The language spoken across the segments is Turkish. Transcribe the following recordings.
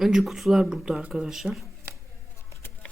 Önce kutular burada arkadaşlar.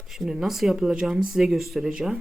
Şimdi nasıl yapılacağını size göstereceğim.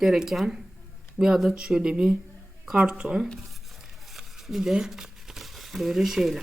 Gereken bir adet şöyle bir karton. Bir de böyle şeyler.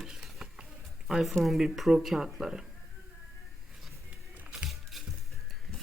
iPhone 11 Pro kağıtları.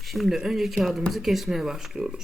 Şimdi önce kağıdımızı kesmeye başlıyoruz.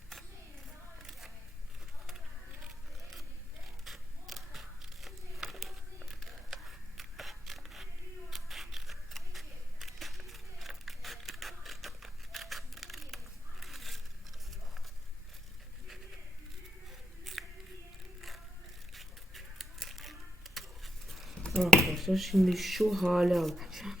Arkadaşlar şimdi şu hale alacağım.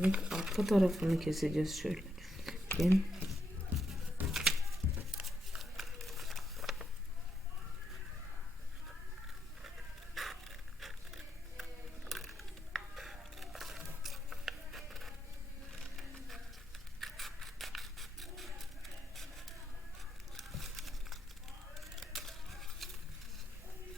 Evet, arka tarafını keseceğiz şöyle. Ben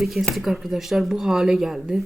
İşte kestik arkadaşlar. Bu hale geldi.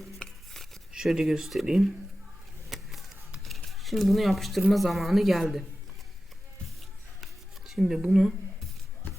Şöyle göstereyim. Şimdi bunu yapıştırma zamanı geldi. Şimdi bunu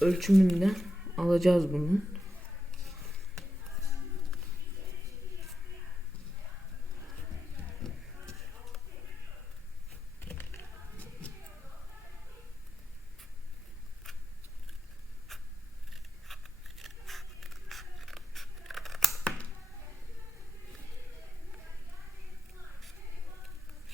ölçümünden alacağız bunun.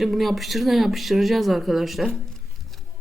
İşte bunu yapıştırdan yapıştıracağız arkadaşlar.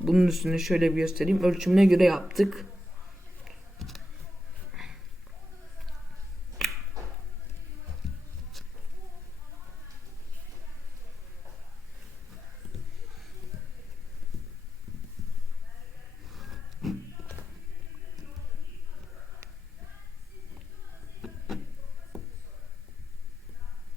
Bunun üstüne şöyle bir göstereyim. Ölçümüne göre yaptık.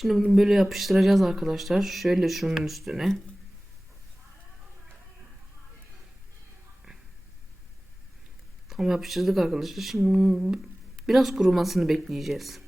Şimdi bunu böyle yapıştıracağız arkadaşlar. Şöyle şunun üstüne. Tam yapıştırdık arkadaşlar. Şimdi biraz kurumasını bekleyeceğiz.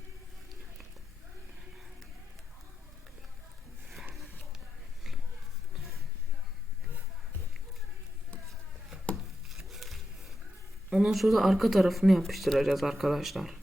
Ondan sonra da arka tarafını yapıştıracağız arkadaşlar.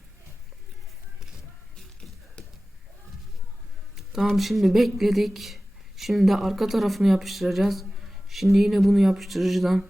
Tamam şimdi bekledik. Şimdi de arka tarafını yapıştıracağız. Şimdi yine bunu yapıştırıcıdan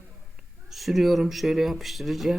sürüyorum şöyle yapıştırıcıya.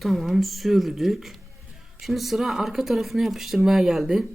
Tamam sürdük. Şimdi sıra arka tarafını yapıştırmaya geldi.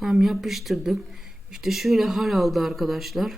Tamam yapıştırdık. İşte şöyle hal aldı arkadaşlar.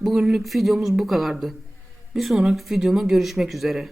Bugünlük videomuz bu kadardı. Bir sonraki videoma görüşmek üzere.